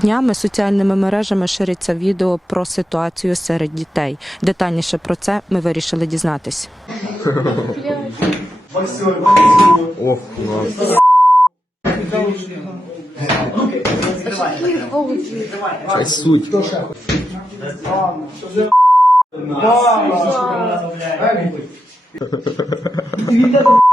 Днями соціальними мережами шириться відео про ситуацію серед дітей. Детальніше про це ми вирішили дізнатись. Ох, клас. Хай суть.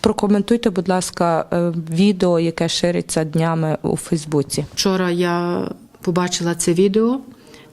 Прокоментуйте, будь ласка, е, відео, яке шириться днями у Фейсбуці. Вчора я побачила це відео,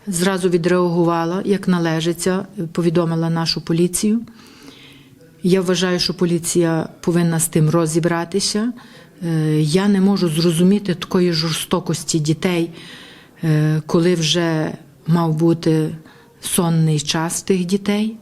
зразу відреагувала, як належиться, повідомила нашу поліцію. Я вважаю, що поліція повинна з тим розібратися. Е, Я не можу зрозуміти такої жорстокості дітей, е, коли вже мав бути сонний час тих дітей.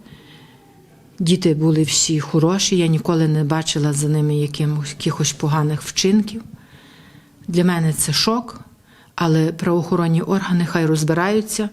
Діти були всі хороші, я ніколи не бачила за ними якихось поганих вчинків. Для мене це шок, але правоохоронні органи хай розбираються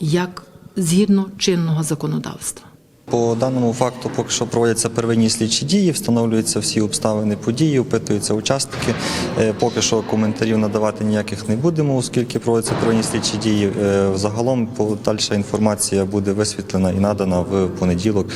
як згідно чинного законодавства. По даному факту поки що проводяться первинні слідчі дії, встановлюються всі обставини події, опитуються учасники. Е, Поки що коментарів надавати ніяких не будемо, оскільки проводяться первинні слідчі дії. Е, Загалом подальша інформація буде висвітлена і надана в понеділок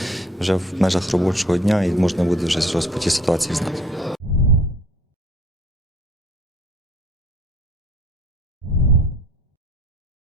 вже в межах робочого дня, і можна буде вже з розпоті ситуації знати.